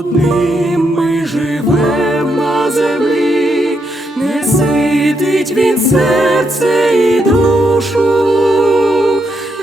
одним ми живем на землі, не ситить він серце і душу,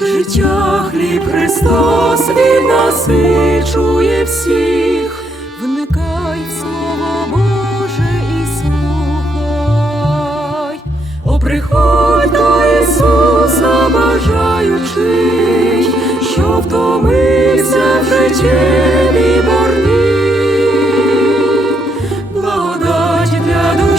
життя хліб Христос він насичує всіх, вникай в слово Боже.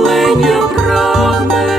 Відкуплення прагне,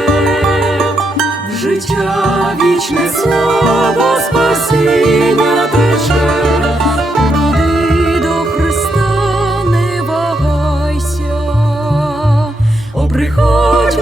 в життя вічне слово спасіння тече. Приди до Христа, не вагайся, о,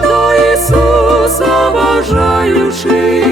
до Ісуса, бажаючи,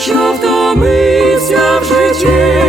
що втомився в життєвій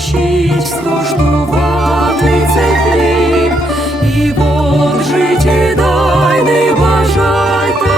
спішіть скуштувати цей хліб, і вод життєдай не бажайте,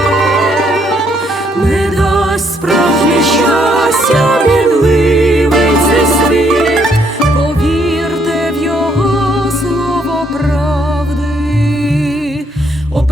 не дасть справжнє щастя, мінливий цей світ, повірте в його слово правди, о,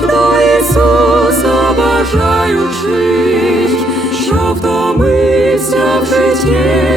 до Ісуса, бажаючи, що втомився в житті